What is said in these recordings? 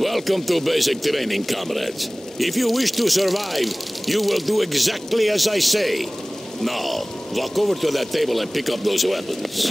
Welcome to basic training, comrades. If you wish to survive, you will do exactly as I say. Now, walk over to that table and pick up those weapons.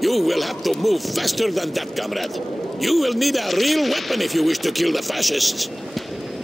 You will have to move faster than that, comrade. You will need a real weapon if you wish to kill the fascists.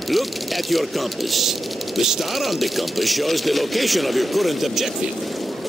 Look at your compass. The star on the compass shows the location of your current objective.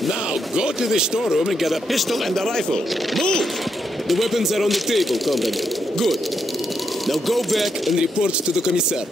Now, go to the storeroom and get a pistol and a rifle. Move! The weapons are on the table, comrade. Good. Now go back and report to the commissar.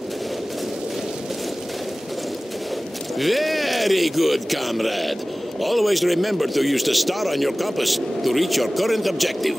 Very good, comrade. Always remember to use the star on your compass to reach your current objective.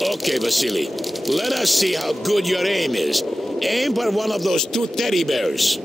Okay, Vasily. Let us see how good your aim is. Aim for one of those two teddy bears.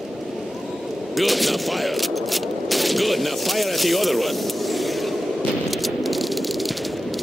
Good, now fire. Good, now fire at the other one.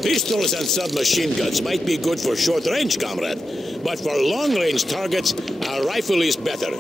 Pistols and submachine guns might be good for short range, comrade, but for long range targets, a rifle is better.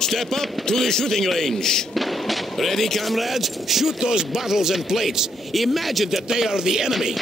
Step up to the shooting range. Ready, comrades? Shoot those bottles and plates. Imagine that they are the enemy.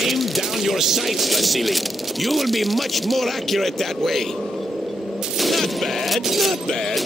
Aim down your sights, Vasily. You will be much more accurate that way. Not bad, not bad.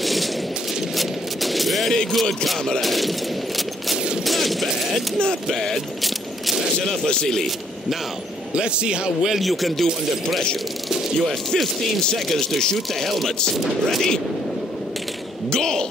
Very good, comrade. Not bad, not bad. That's enough, Vasily. Now, let's see how well you can do under pressure. You have 15 seconds to shoot the helmets. Ready? Go!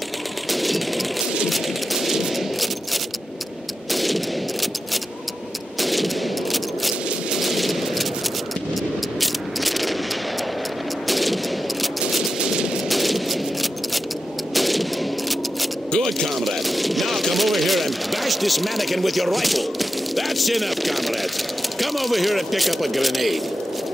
Good, comrade. Now come over here and bash this mannequin with your rifle. That's enough, comrades. Come over here and pick up a grenade.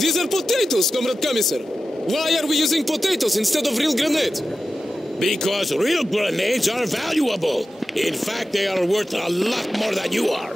These are potatoes, Comrade Commissar. Why are we using potatoes instead of real grenades? Because real grenades are valuable. In fact, they are worth a lot more than you are.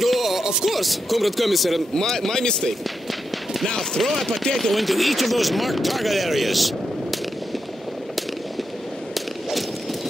Oh, of course, Comrade Commissar. My, my mistake. Now throw a potato into each of those marked target areas.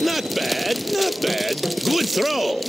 Not bad, not bad. Good throw.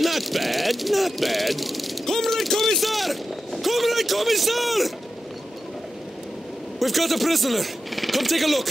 Not bad, not bad. Comrade Commissar! We've got a prisoner. Come take a look.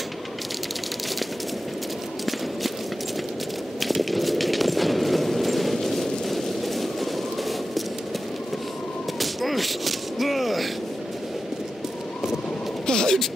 Halt!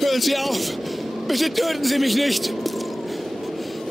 Hören Sie auf! Bitte töten Sie mich nicht!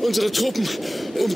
Unsere Truppen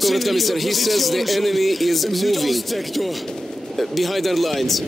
Comrade Commissar, he says the enemy is moving behind our lines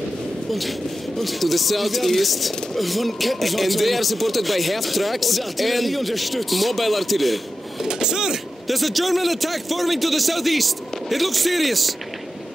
to the southeast, von and they are supported by half trucks and unterstützt. mobile artillery. Sir, there's a German attack forming to the southeast. It looks serious.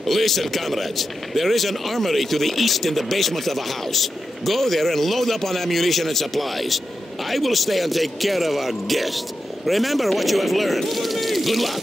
Listen, comrades. There is an armory to the east in the basement of a house. Go there and load up on ammunition and supplies. I will stay and take care of our guest. Remember what you have learned. Good luck.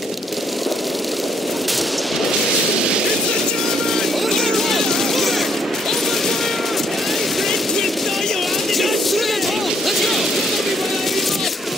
Just through the hole. Let's go.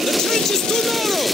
The trench is too narrow.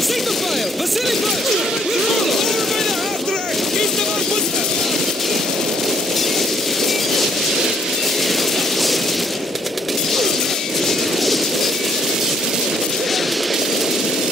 Signal fire. Vasily first. We'll follow. Over by the half track. East of our footsteps.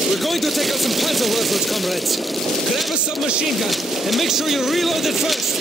We're going to take out some panzer rifles, comrades. Grab a submachine gun and make sure you reload it first.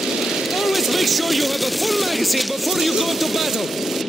Always make sure you have a full magazine before you go into battle.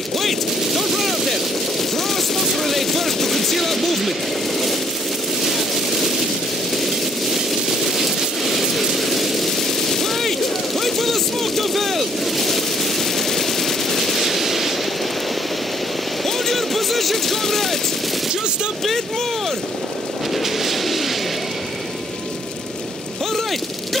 right! Go!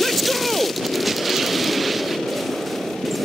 Let's go!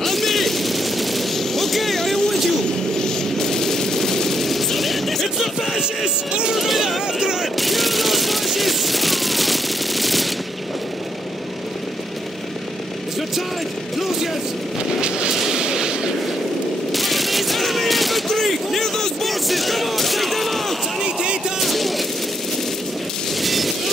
On! Okay, I am with you! It's the fascists! Over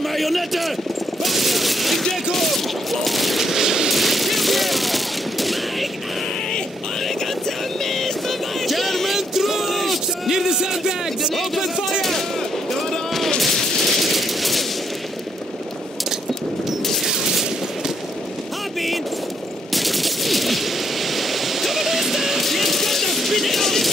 marionette!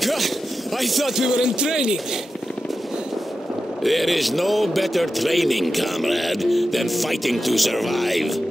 I thought we were in training! There is no better training, comrade, than fighting to survive.